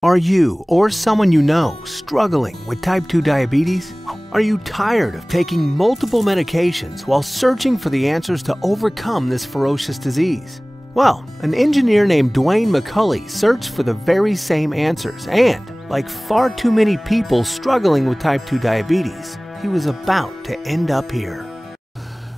Are you or someone you know struggling with type 2 diabetes? Are you tired of taking multiple medications while searching for the answers to overcome this ferocious disease? Well, an engineer named DeWayne McCulley searched for the very same answers, and, like far too many people struggling with type 2 diabetes, he was about to end up here.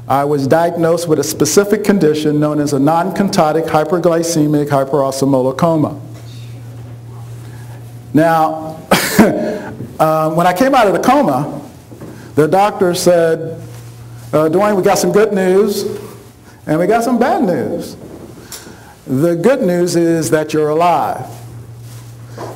I was diagnosed with a specific condition known as a non-ketotic hyperglycemic hyperosmolar coma. Now, uh, when I came out of the coma, the doctor said, uh, DeWayne, we got some good news and we got some bad news. The good news is that you're alive.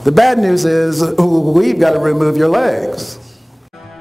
The bad news is we've got to remove your legs.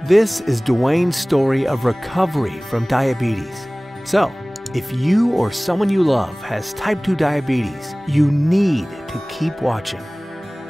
This is DeWayne's story of recovery from diabetes. So, if you or someone you love has type 2 diabetes, you need to keep watching.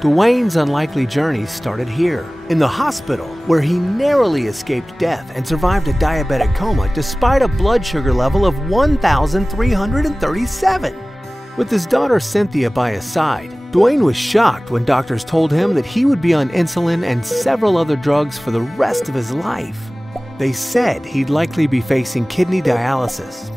DeWayne's unlikely journey started here, in the hospital, where he narrowly escaped death and survived a diabetic coma despite a blood sugar level of 1,337. With his daughter Cynthia by his side, DeWayne was shocked when doctors told him that he would be on insulin and several other drugs for the rest of his life. They said he'd likely be facing kidney dialysis,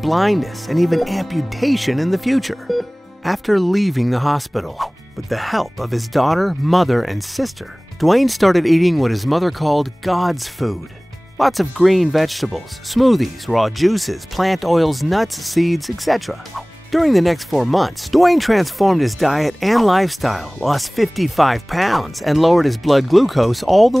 blindness, and even amputation in the future. After leaving the hospital, with the help of his daughter, mother, and sister, DeWayne started eating what his mother called God's food. Lots of green vegetables, smoothies, raw juices, plant oils, nuts, seeds, etc. During the next four months, DeWayne transformed his diet and lifestyle, lost 55 pounds, and lowered his blood glucose all the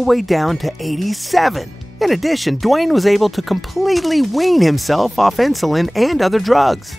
way down to 87. In addition, DeWayne was able to completely wean himself off insulin and other drugs.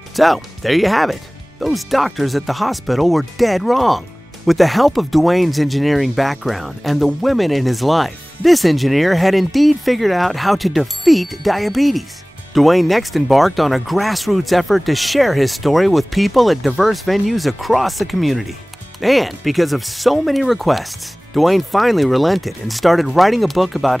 So, there you have it. Those doctors at the hospital were dead wrong. With the help of DeWayne's engineering background and the women in his life, this engineer had indeed figured out how to defeat diabetes. DeWayne next embarked on a grassroots effort to share his story with people at diverse venues across the community. And because of so many requests, DeWayne finally relented and started writing a book about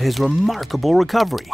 his remarkable recovery.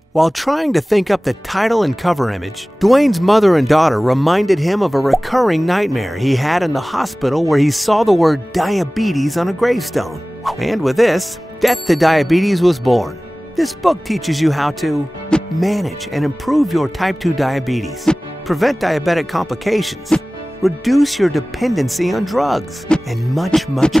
While trying to think up the title and cover image, DeWayne's mother and daughter reminded him of a recurring nightmare he had in the hospital where he saw the word diabetes on a gravestone. And with this, Death to Diabetes was born. This book teaches you how to manage and improve your type 2 diabetes, prevent diabetic complications, reduce your dependency on drugs, and much, much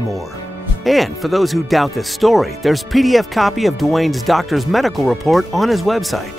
more. And for those who doubt this story, there's PDF copy of DeWayne's doctor's medical report on his website.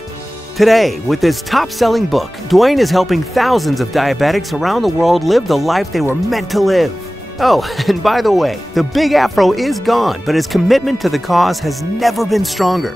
Today, with his top-selling book, DeWayne is helping thousands of diabetics around the world live the life they were meant to live. Oh, and by the way, the big afro is gone, but his commitment to the cause has never been stronger.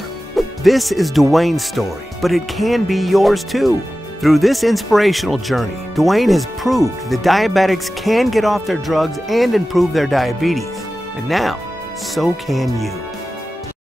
This is DeWayne's story, but it can be yours too. Through this inspirational journey, DeWayne has proved that diabetics can get off their drugs and improve their diabetes. And now, so can you.